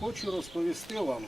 Хочу розповісти вам,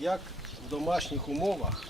як в домашніх умовах,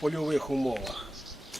польових умовах,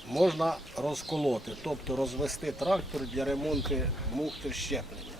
можна розколоти, тобто розвести трактор для ремонту мухти щеплення.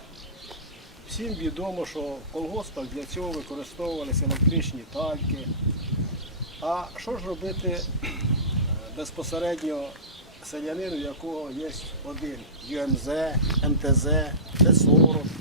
Всім відомо, що в колгоспах для цього використовувалися електричні тальки. А що ж робити е, безпосередньо селянину, у якого є один ЮМЗ, МТЗ, Т-40 чи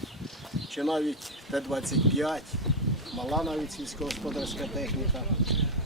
навіть Т-25, мала навіть сільськогосподарська техніка,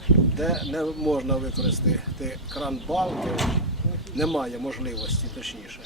де не можна використати кран балки, немає можливості точніше.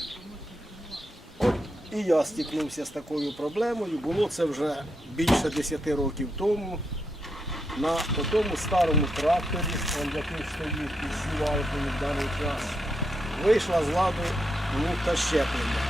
От і я стикнувся з такою проблемою. Було це вже більше 10 років тому. На тому старому тракторі, який стоїть під сівалкою в даний час, вийшла з ладу муфта щеплення.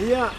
І я,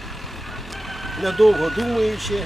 недовго думаючи,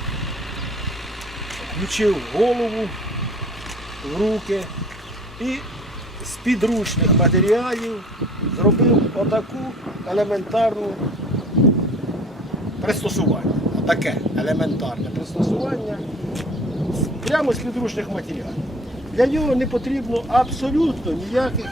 включив голову в руки і з підручних матеріалів зробив отаку елементарну пристосування. Таке елементарне пристосування прямо з підручних матеріалів. Для нього не потрібно абсолютно ніяких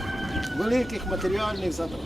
великих матеріальних затрат.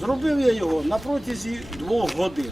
Зробив я його на протязі двох годин.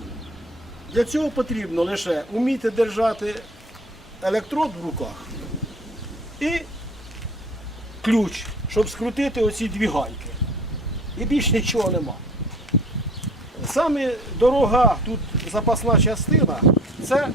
Для цього потрібно лише вміти держати електрод в руках і ключ, щоб скрутити оці дві гайки. І більш нічого нема. Саме дорога тут запасна частина це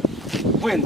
винт,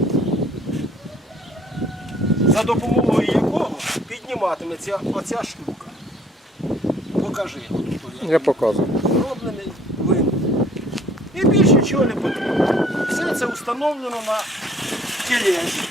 за допомогою якого підніматиметься оця штука. Покажи, я. Показую. зроблений. І більше нічого не потрібно. Все це встановлено на тілесі,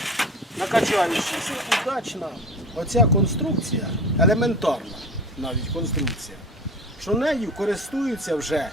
на качаючій. Це удачна оця конструкція, елементарна навіть конструкція, що нею користуються вже.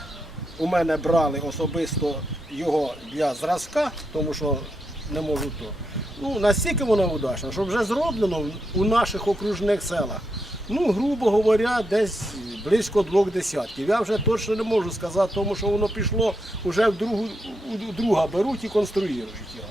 У мене брали особисто його для зразка, тому що не можу то. Ну, настільки вона удачна, що вже зроблено у наших окружних селах. Ну, грубо говоря, десь близько двох десятків. Я вже точно не можу сказати, тому що воно пішло вже в другу, у друга беруть і конструюють його.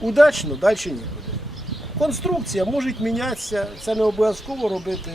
Удачно, далі нікуди. Конструкція може мінятися, це не обов'язково робити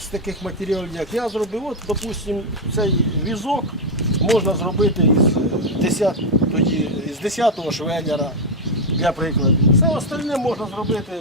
з таких матеріалів, як я зробив. От, допустимо, цей візок можна зробити із 10, тоді, з 10-го швеллера, для прикладу. Все остальне можна зробити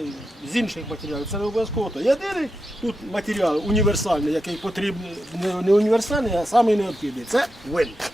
з інших матеріалів. Це не обов'язково. Єдиний тут матеріал універсальний, який потрібний, не, універсальний, а самий необхідний. Це винт.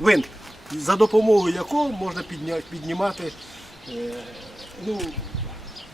Винт, за допомогою якого можна піднімати е, ну,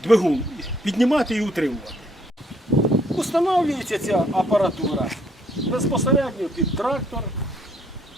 двигун, піднімати і утримувати. Установлюється ця апаратура безпосередньо під трактор.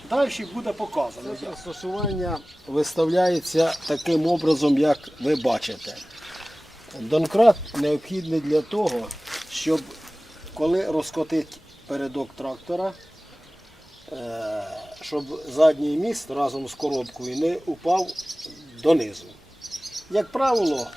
Далі буде показано. Це застосування виставляється таким образом, як ви бачите. Донкрат необхідний для того, щоб коли розкотить передок трактора, е, щоб задній міст разом з коробкою не упав донизу. Як правило,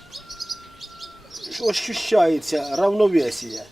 ощущається равновесія.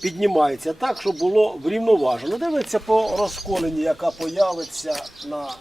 Піднімається так, щоб було врівноважено. Дивиться по розколенні, яка появиться на е,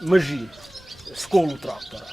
межі сколу трактора,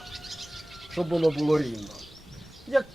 щоб воно було рівно. Як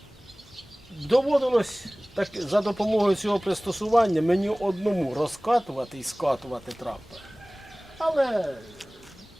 доводилось так, за допомогою цього пристосування мені одному розкатувати і скатувати трактор. Але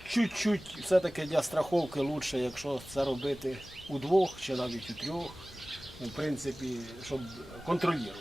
чуть-чуть все-таки для страховки краще, якщо це робити удвох чи навіть у трьох, в принципі, щоб контролювати.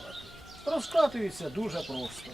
Розкатується дуже просто.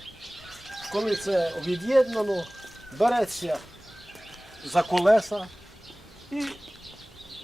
Коли це від'єднано, береться за колеса і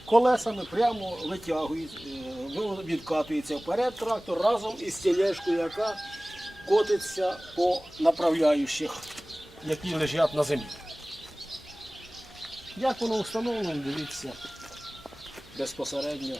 колесами прямо витягують, е, відкатується вперед трактор разом із тележкою, яка котиться по направляючих, які лежать на землі. Як воно встановлено, дивіться безпосередньо.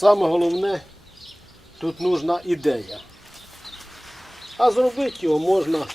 Саме головне, тут нужна ідея. А зробити його можна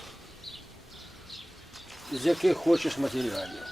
з яких хочеш матеріалів.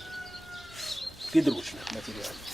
Підручних матеріалів.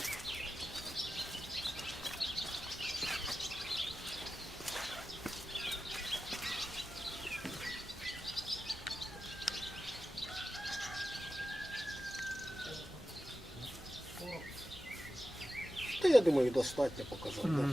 Я думаю, достатньо показати. да.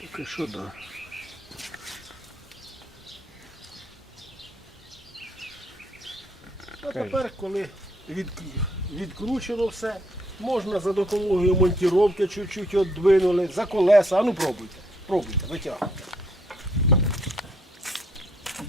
Поки що так. А тепер, коли від, відкручено все, можна за допомогою монтіровки чуть-чуть віддвинули, за колеса. А ну пробуйте, пробуйте, витягуйте.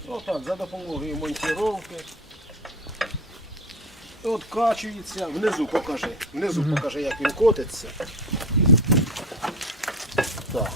Отак, за допомогою монтіровки. Откачується, внизу покажи. Внизу покажи, як він котиться. Так.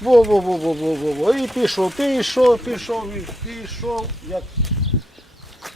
Во-во-во-во-во-во. І пішов, пішов, пішов, і пішов, як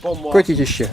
по маслу. Котіть іще.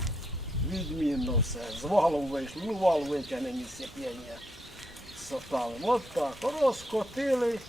Відмінно все. З валом вийшло, ну вал витягнені з сцеплення. Сотали. От так. Розкотили.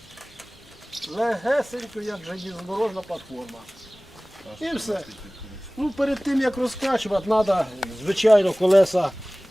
Легесенько, як же железнодорожна платформа. І все. Ну, перед тим як розкачувати, треба, звичайно, колеса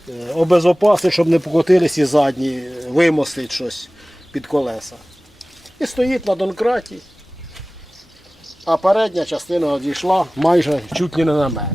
е, обезопасити, щоб не покотились і задні, е, вимостити щось під колеса. І стоїть на донкраті. А передня частина одійшла майже чуть не на метр.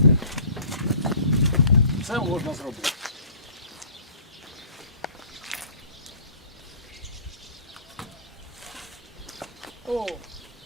Це можна зробити. О,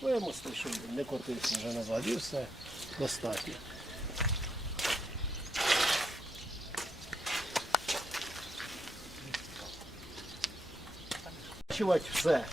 вимости, щоб не котився вже назад. І все достатньо. Розкачувати все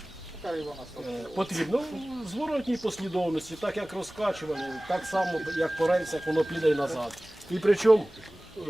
е, потрібно в зворотній послідовності, так як розкачували, так само, як по рельсах, воно піде й назад. І причому е,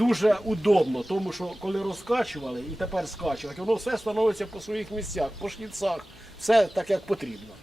дуже удобно, тому що коли розкачували і тепер скачувати, воно все становиться по своїх місцях, по шліцах, все так, як потрібно.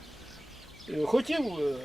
Е, Хотів е,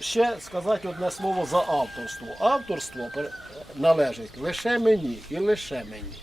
ще сказати одне слово за авторство. Авторство належить лише мені і лише мені.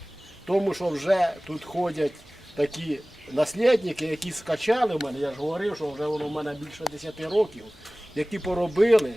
Тому що вже тут ходять такі наслідники, які скачали в мене, я ж говорив, що вже воно в мене більше 10 років, які поробили,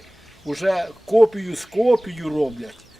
вже копію з копію роблять.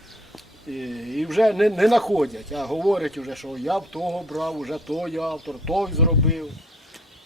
І, вже не, не знаходять, а говорять вже, що я в того брав, вже той автор, той зробив.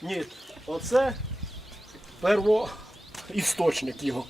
Ні, оце первоісточник його.